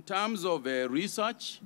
in terms of uh, research,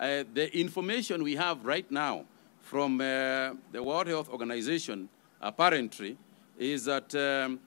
uh, the information we have right now from uh, the World Health Organization, apparently, is that um,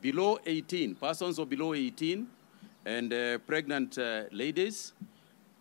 below 18, persons of below 18 and uh, pregnant uh, ladies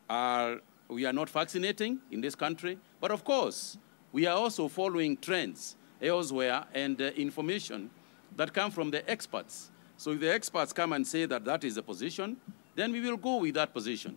are, we are not vaccinating in this country. But of course, we are also following trends elsewhere and uh, information that come from the experts. So if the experts come and say that that is the position, then we will go with that position.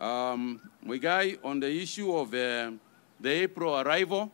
Um, guy on the issue of uh, the April arrival,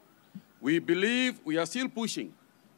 we believe we are still pushing,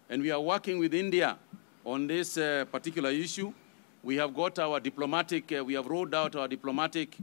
and we are working with India on this uh, particular issue. We have got our diplomatic, uh, we have rolled out our diplomatic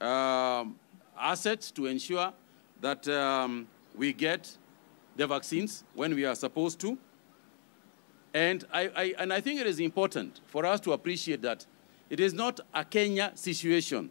um, assets to ensure that um, we get the vaccines when we are supposed to. And I, I, and I think it is important for us to appreciate that it is not a Kenya situation.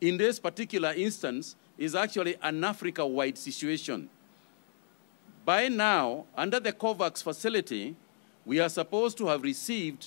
In this particular instance, is actually an Africa-wide situation. By now, under the COVAX facility, we are supposed to have received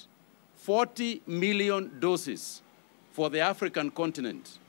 40 million doses for the African continent.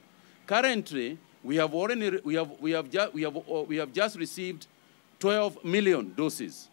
Currently, we have already we have we have we have we have just received 12 million doses.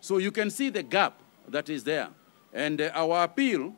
So you can see the gap that is there. And uh, our appeal,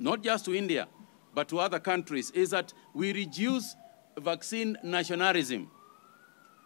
not just to India, but to other countries, is that we reduce vaccine nationalism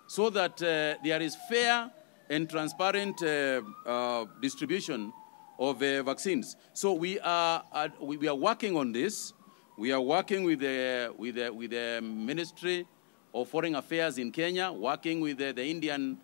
so that uh, there is fair and transparent uh, uh, distribution of uh, vaccines. So we are, we are working on this. We are working with the, with the, with the Ministry of Foreign Affairs in Kenya, working with the, the Indian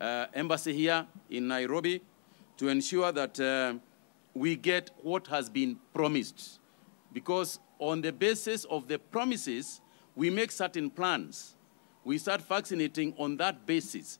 uh, embassy here in Nairobi to ensure that uh, we get what has been promised. Because on the basis of the promises, we make certain plans. We start vaccinating on that basis.